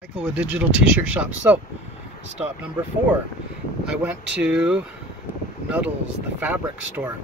Michael with Digital T-Shirt Shop. So, stop number four. I went to Nuttall's, the fabric store.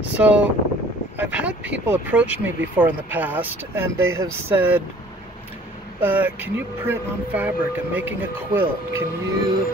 So, I've had people approach me before in the past, and they have said, uh, "Can you print on fabric? I'm making a quilt. Can you,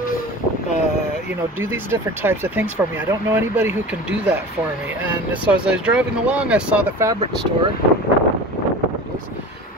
uh, you know, do these different types of things for me? I don't know anybody who can do that for me." And so, as I was driving along, I saw the fabric store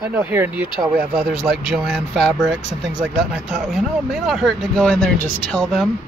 I know here in Utah we have others like Joann Fabrics and things like that, and I thought, you know, it may not hurt to go in there and just tell them.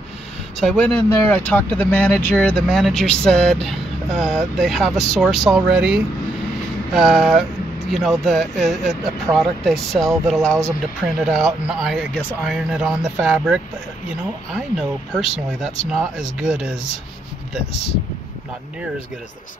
So I went in there, I talked to the manager. The manager said uh, they have a source already. Uh, you know, the a, a, product they sell that allows them to print it out and I, I guess iron it on the fabric. But you know, I know personally that's not as good as this. Not near as good as this.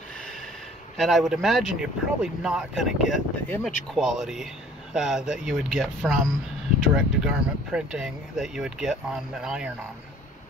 And I would imagine you're probably not going to get the image quality uh, that you would get from direct-to-garment printing that you would get on an iron-on,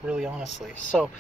really honestly. So,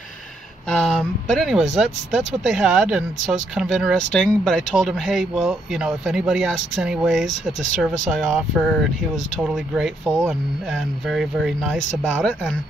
um, but anyways, that's that's what they had, and so it's kind of interesting. But I told him, hey, well, you know, if anybody asks, anyways, it's a service I offer, and he was totally grateful and and very very nice about it, and.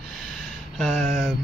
Uh,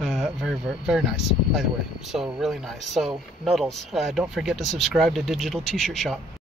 uh, very, very, very nice, by the way. So really nice. So Nuttall's, uh, don't forget to subscribe to Digital T-Shirt Shop.